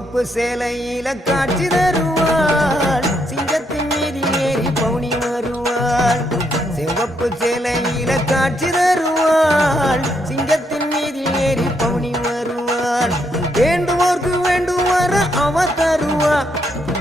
சிவப்பு சேலையில காட்சி தருவாள். சிங்கத்தின் மீது ஏறி பவுனி வருவாள். சிவப்பு சேலையில காட்சி தருவாள். சிங்கத்தின் மீது ஏறி பவுனி வருவாள். வேண்டுவோர்க்கு வேண்டுவார அவ தருவா.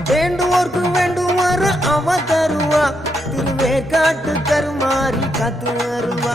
வேண்டுவோர்க்கு வேண்டுவார அவ தருவா. திருவேற்காட்டு கருமாறி காத்து வருவா.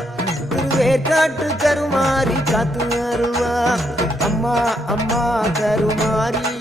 திருவேற்காட்டு கருமாறி காத்து வருவா. அம்மா அம்மா கருமாறி.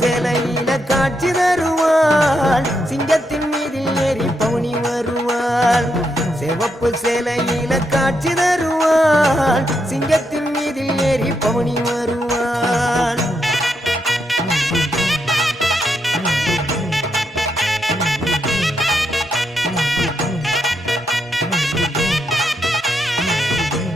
சேலையில காட்சி தருவாள். சிங்கத்தின் மீதில் ஏறி பவுனி வருவாள். சிவப்பு சேலையில காட்சி தருவாள். சிங்கத்தின் மீதில் ஏறி பவுனி வருவாள்.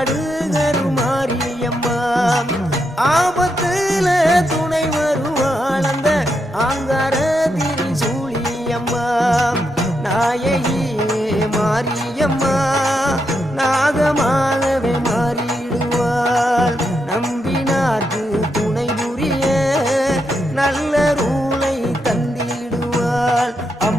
நாடு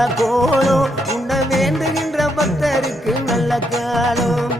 நல்ல கோலம். உன்னை வேண்டுகின்ற பக்தருக்கு நல்ல காலம்.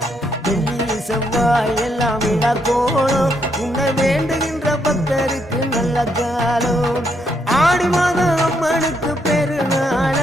வெள்ளி செவ்வாய் எல்லாம் விழா கோலம். உன்னை வேண்டுகின்ற பக்தருக்கு நல்ல காலம். ஆடி மாதம் அம்மனுக்கு பெருநாள்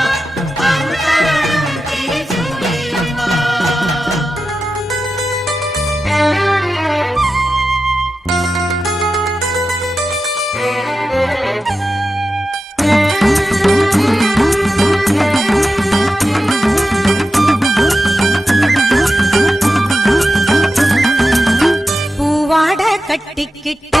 கட்டிக்கிட்டு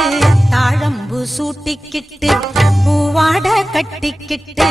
தாழம்பு சூட்டிக்கிட்டு பூவாட கட்டிக்கிட்டு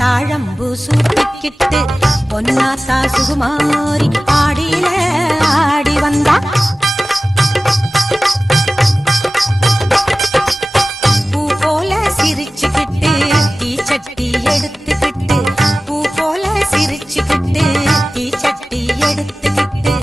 தாழம்பு சூட்டிக்கிட்டு பொன்னாத்தா சுகுமாரி ஆடியில ஆடி வந்தா. பூ போல சிரிச்சுக்கிட்டு தீச்சட்டி எடுத்துக்கிட்டு பூ போல சிரிச்சுக்கிட்டு தீச்சட்டி எடுத்துக்கிட்டு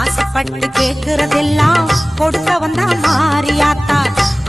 ஆசைப்பட்டு கேட்கறதெல்லாம் கொடுக்க வந்தா மாறியாத்தா.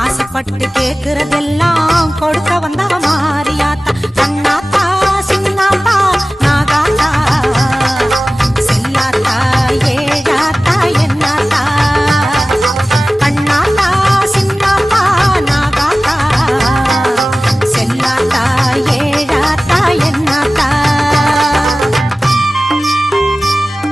ஆசைப்பட்டு கேட்கறதெல்லாம் கொடுக்க வந்தா மாறியாத்தா. கண்ணாத்தா சின்னாத்தா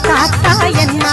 காத்தா என்ன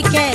ಗಾಲಿಕೆ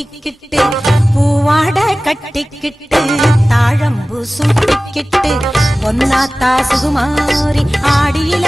சூட்டிக்கிட்டு பூவாட கட்டிக்கிட்டு தாழம்பு சூட்டிக்கிட்டு ஒன்னாத்தா சுகுமாரி ஆடியில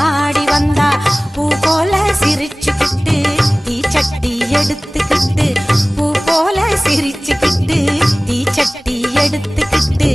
ஆடி வந்தா பூ போல சிரிச்சுக்கிட்டு தீச்சட்டி எடுத்துக்கிட்டு பூ போல சிரிச்சுக்கிட்டு தீச்சட்டி எடுத்துக்கிட்டு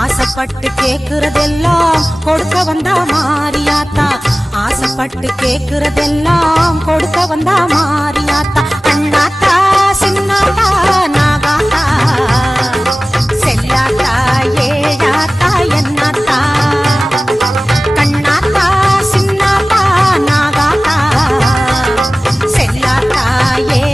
ஆசைப்பட்டு கேக்குறதெல்லாம் கொடுக்க வந்தா மாறியாத்தா ஆசைப்பட்டு கேக்குறதெல்லாம் கொடுக்க வந்தா மாறியாத்தா அண்ணாத்தா சின்னாத்தா நாக